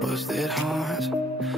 busted hearts.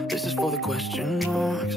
This is for the question marks.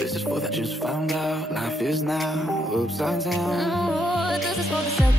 This is for that just found out life is now upside down. Oh, this is for the second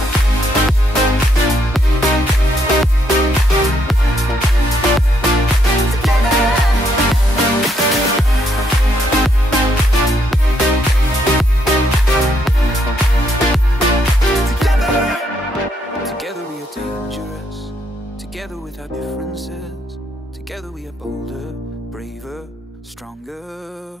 Together we are bolder, braver, stronger.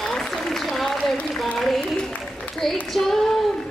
Awesome job, everybody. Great job.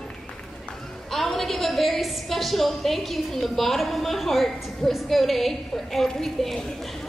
I want to give a very special thank you from the bottom of my heart to Chris Godet for everything.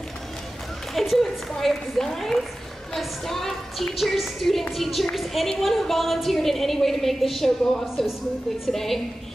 And to Inspire Designs, my staff, teachers, student teachers, anyone who volunteered in any way to make this show go off so smoothly today.